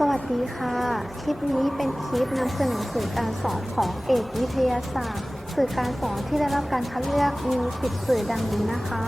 สวัสดีค่ะ คลิปนี้เป็นคลิปนำเสนอสื่อการสอนของเอกวิทยาศาสตร์ สื่อการสอนที่ได้รับการคัดเลือกมีสิบสื่อดังนี้นะคะ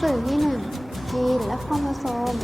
สื่อที่1จีนและโครโมโซม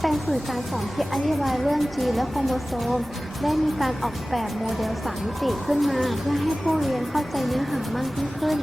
เป็นสื่อการสอนที่อธิบายเรื่องจีนและโครโมโซม ได้มีการออกแบบโมเดลสามมิติขึ้นมา เพื่อให้ผู้เรียนเข้าใจเนื้อหามากยิ่งขึ้น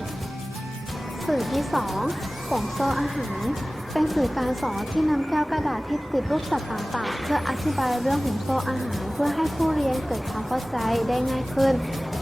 สื่อที่2ห่วงโซ่อาหาร เป็นสื่อการสอนที่นำแก้วกระดาษที่ติดรูปสัตว์ต่างๆ เพื่ออธิบายเรื่องห่วงโซ่อาหาร เพื่อให้ผู้เรียนเกิดความเข้าใจได้ง่ายขึ้น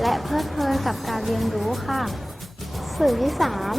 และเพลิดเพลินกับการเรียนรู้ค่ะ สื่อที่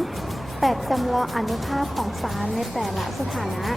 3แบบจำลองอนุภาพของสารในแต่ละสถานะ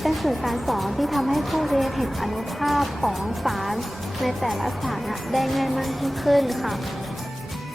เป็นสื่อการสอนที่ทำให้ผู้เรียนเห็นอนุภาพของสารในแต่ละสถานะได้ง่ายมากยิ่งขึ้นค่ะ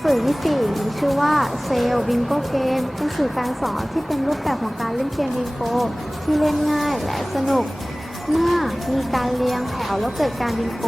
สื่อที่4มีชื่อว่าเซลบิงโกเกมเป็นสื่อการสอนที่เป็นรูปแบบของการเล่นเกมบิงโกที่เล่นง่ายและสนุก เมื่อมีการเรียงแถวแล้วเกิดการบิงโก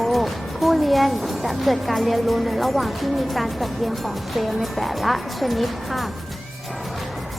ผู้เรียนจะเกิดการเรียนรู้ในระหว่างที่มีการจัดเรียงของเซลในแต่ละชนิดค่ะ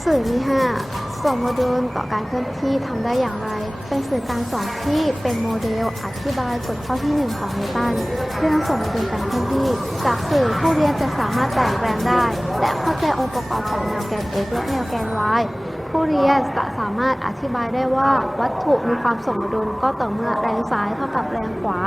สื่อที่5ส่งโมดูลต่อการเคลื่อนที่ทำได้อย่างไร เป็นสื่อการสอนที่เป็นโมเดลอธิบายกฎข้อที่ 1 ของนิวตันเรื่องส่งโมดูลการเคลื่อนที่ จากสื่อผู้เรียนจะสามารถแตกแรงได้ และเข้าใจองค์ประกอบของแนวแกน x และแนวแกน y ผู้เรียนจะสามารถอธิบายได้ว่าวัตถุมีความส่งโมดูลก็ต่อเมื่อแรงซ้ายเท่ากับแรงขวา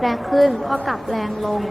แรงขึ้นเท่ากับแรงลง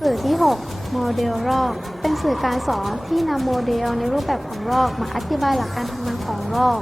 สื่อที่ 6 โมเดลรอก เป็นสื่อการสอนที่นำโมเดลในรูปแบบของรอกมาอธิบายหลักการทำงานของรอก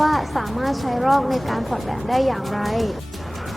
ว่าสามารถใช้รอกในการถอดแบบได้อย่างไร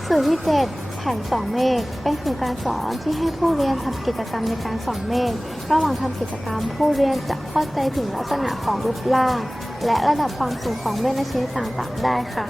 สื่อที่ 7 แผ่นสองเมฆเป็นสื่อการสอนที่ให้ผู้เรียนทำกิจกรรมในการส่องเมฆระหว่างทำกิจกรรม ผู้เรียนจะเข้าใจถึงลักษณะของรูปร่าง และระดับความสูงของเมฆในชนิดต่างๆ ได้ค่ะ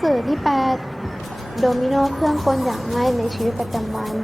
สื่อที่ 8 โดมิโนเครื่องกลอย่างง่ายในชีวิตประจำวัน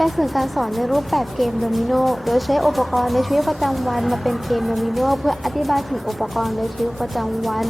เป็นสื่อการสอนในรูปแบบเกมโดมิโนโดยใช้อุปกรณ์ในชีวิตประจำวันมาเป็นเกมโดมิโนเพื่ออธิบายถึงอุปกรณ์ในชีวิตประจำวัน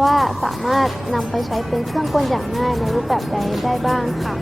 ว่าสามารถนำไปใช้เป็นเครื่องกลอย่างง่ายในรูปแบบใดได้บ้างค่ะ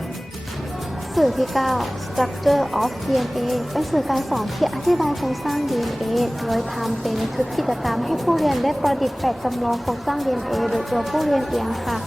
สื่อที่ 9 Structure of DNA เป็นสื่อการสอนที่อธิบายโครงสร้าง DNA โดยทำเป็นชุดกิจกรรมให้ผู้เรียนได้ประดิษฐ์แบบจำลองโครงสร้าง DNA โดยตัวผู้เรียนเองค่ะ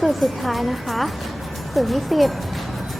สื่อสุดท้ายนะคะ สื่อที่10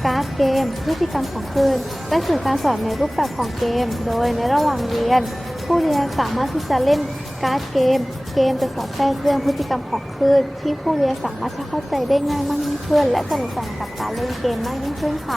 การ์ดเกมพฤติกรรมของคลื่นเป็นสื่อการสอนในรูปแบบของเกม โดยในระหว่างเรียน ผู้เรียนสามารถที่จะเล่นการ์ดเกม เกมจะสอดแทรกเรื่องพฤติกรรมของคลื่นที่ผู้เรียนสามารถจะเข้าใจได้ง่ายมากยิ่งขึ้น และสนุกสนานกับการเล่นเกมมากยิ่งขึ้นค่ะ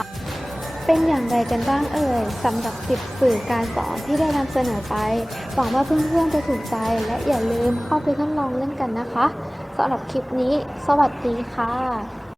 เป็นอย่างไรกันบ้างเอ่ยสำหรับ 10 สื่อการสอนที่ได้นำเสนอไปหวังว่าเพื่อนๆจะถูกใจ และอย่าลืมเข้าไปทดลองเล่นกันนะคะสำหรับคลิปนี้ สวัสดีค่ะ